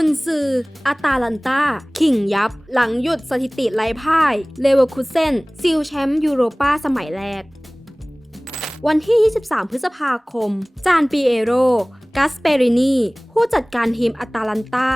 คุณซืออาตาลันตาขิงยับ หลังหยุดสถิติไร้พ่าย เลเวอร์คูเซนซิลแชมป์ยูโรปาสมัยแรก วันที่ 23 พฤษภาคม จานปีเอโรกัสเปรินีผู้จัดการทีมอาตาลันตา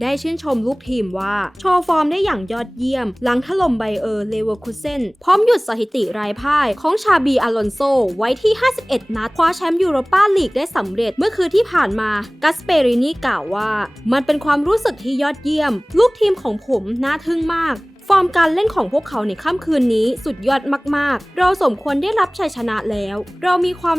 ได้ชื่นชมลูกทีมว่า โชว์ฟอร์มได้อย่างยอดเยี่ยม หลังถล่มไบเออร์เลเวอร์คูเซนพร้อมหยุดสถิติรายพ่ายของชาบีอาลอนโซ ไว้ที่ 51 นัดคว้าแชมป์ยูโรปาลีกได้สำเร็จเมื่อคืนที่ผ่านมากัสเปรินีกล่าวว่า มันเป็นความรู้สึกที่ยอดเยี่ยม ลูกทีมของผมน่าทึ่งมาก ฟอร์มการเล่นของพวกเขาในค่ำคืนนี้สุดยอดมาก ๆ เราสมควรได้รับชัยชนะแล้ว เรามีความ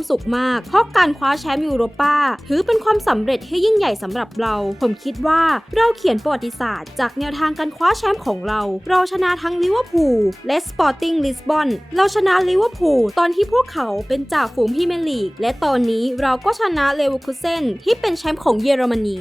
สุขมาก เพราะการคว้าแชมป์ยูโรป้า ถือเป็นความสำเร็จที่ยิ่งใหญ่สำหรับเรา ผมคิดว่าเราเขียนประวัติศาสตร์ จากแนวทางการคว้าแชมป์ของเรา เราชนะทั้งลิเวอร์พูลและสปอร์ติ้งลิสบอนเราชนะลิเวอร์พูลตอนที่พวกเขาเป็นจ่าฝูงพรีเมลีก และตอนนี้เราก็ชนะเลเวอร์คูเซนที่เป็นแชมป์ของเยอรมนี